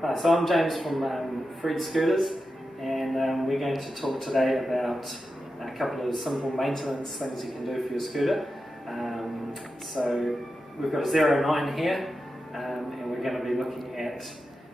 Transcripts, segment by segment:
Hi, so I'm James from um, Freed Scooters and um, we're going to talk today about a couple of simple maintenance things you can do for your scooter. Um, so we've got a 09 here um, and we're going to be looking at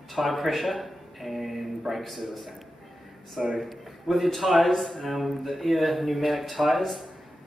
tyre pressure and brake servicing. So with your tyres, um, the air pneumatic tyres,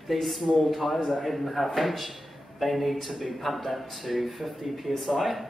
these small tyres are 8.5 inch, they need to be pumped up to 50 psi.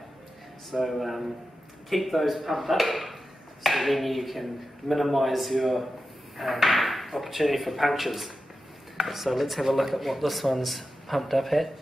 So um, keep those pumped up so then you can minimise your um, opportunity for punctures. So let's have a look at what this one's pumped up at.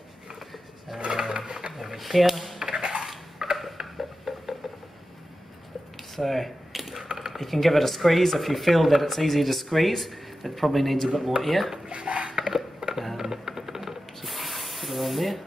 Uh, over here. So you can give it a squeeze if you feel that it's easy to squeeze. It probably needs a bit more air. Um, put it on there.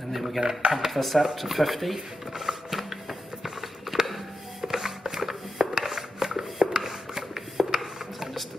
And then we're going to pump this up to 50.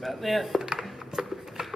About there.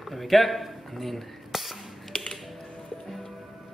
There we go. And then,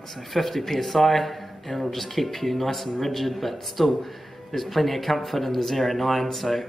so 50 psi, and it'll just keep you nice and rigid, but still, there's plenty of comfort in the 09, so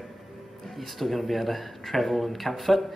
you're still going to be able to travel in comfort,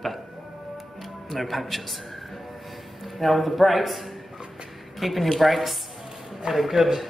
but no punctures. Now with the brakes, keeping your brakes at a good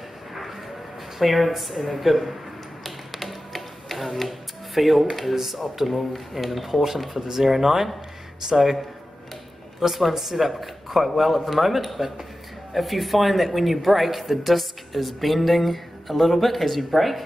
clearance and a good um, feel is optimal and important for the 09. So this one's set up quite well at the moment, but if you find that when you brake the disc is bending a little bit as you brake,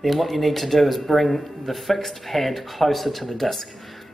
then what you need to do is bring the fixed pad closer to the disc.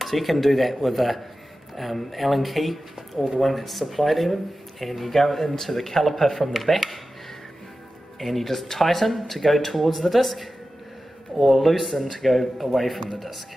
So you can do that with a um, Allen key or the one that's supplied even, and you go into the caliper from the back and you just tighten to go towards the disc or loosen to go away from the disc.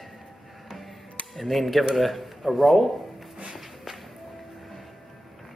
And then give it a, a roll.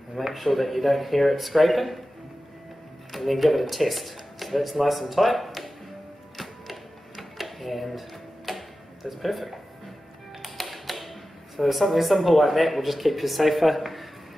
And make sure that you don't hear it scraping. And then give it a test. So that's nice and tight. And that's perfect. So something simple like that will just keep you safer.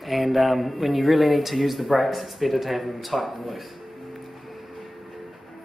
And um, when you really need to use the brakes, it's better to have them tight than loose.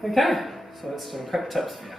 Okay, so that's some quick tips for you.